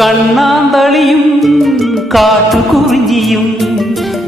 കണ്ണാന്തളിയും കാട്ടുകുറിഞ്ഞിയും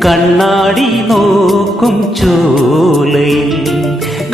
കണ്ണാടി നോക്കും ചോലയിൽ.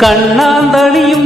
കണ്ണാന്തളിയും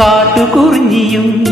കാട്ടുകുറിഞ്ഞിയും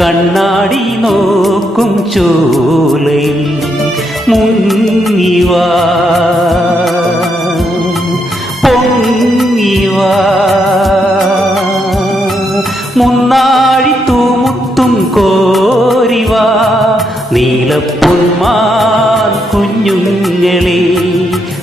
കണ്ണാടി നോക്കും ചോലയിൽ. മുങ്ങിവാ കുഞ്ഞുങ്ങളെ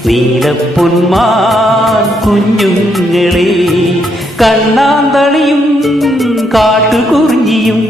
നീലപ്പൊന്മാൻ കുഞ്ഞുങ്ങളെ കണ്ണാന്തളിയും കാട്ടുകുറിഞ്ഞിയും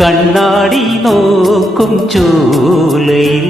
കണ്ണാടി നോക്കും ചോലയിൽ.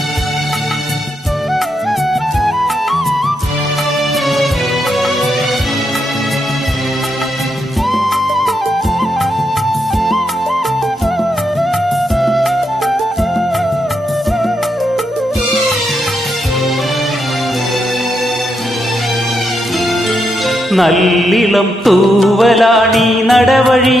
നല്ലിളം തൂവലാണി നടവഴി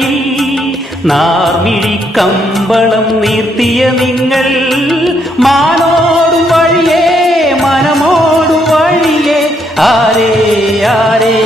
നാർമിഴി കമ്പളം നീർത്തിയ നിങ്ങൾ മാനോടും വഴിയേ മനമോടും വഴിയേ ആരേ ആരേ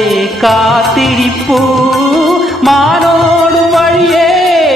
കാത്തിരിപ്പൂ. മാനോടും വഴിയേ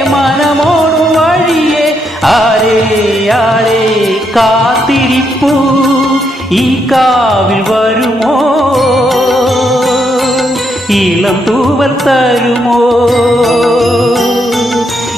മനമോടും വഴിയേ ആരേ ആരേ കാത്തിരിപ്പൂ. ഈ കാവിൽ വരുമോ ഇളം തൂവൽ തരുമോ?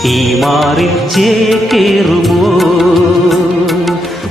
ഈ മാറിൽ ചേക്കേറുമോ?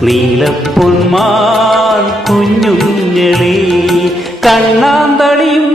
നീലപ്പൊന്മാൻ കുഞ്ഞുങ്ങളെ കണ്ണാന്തളിയും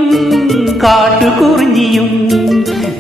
കാട്ടുകുറിഞ്ഞിയും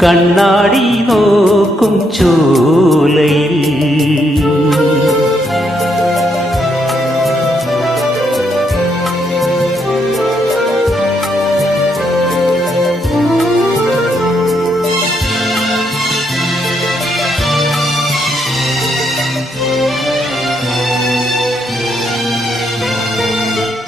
കണ്ണാടി നോക്കും ചോലയിൽ.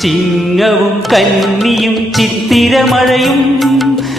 ചിങ്ങവും കന്നിയും ചിത്തിരമഴയും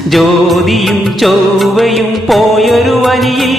ജ്യോതിയും ചൊവ്വയും പോയൊരു വനിയിൽ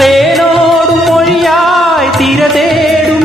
തേനോടും മൊഴിയായി തിര തേടും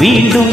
വീണ്ടും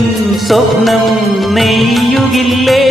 സ്വപ്നം നെയ്യുകില്ലേ?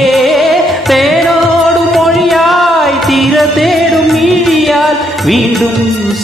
തേനോടും മൊഴിയായി തിര തേടും മിഴിയാൽ വീണ്ടും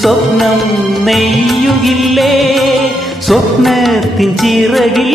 സ്വപ്നം നെയ്യുകില്ലേ? സ്വപ്നത്തിൻ ചിറകിൽ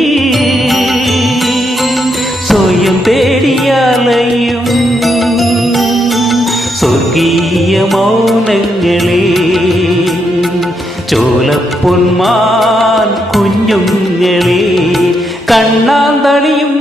മൗനങ്ങളെ ചോലപ്പൊന്മാൻ കുഞ്ഞുങ്ങളെ കണ്ണാന്തളിയും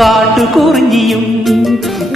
കാട്ടുകുറിഞ്ഞിയും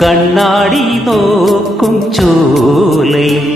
കണ്ണാടി നോക്കും ചോലയും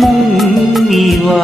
മുങ്ങിവാ.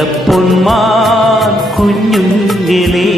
നീലപ്പൊന്മാൻ കുഞ്ഞുങ്ങളെ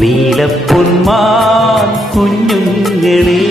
നീലപ്പൊന്മാൻ കുഞ്ഞുങ്ങളെ.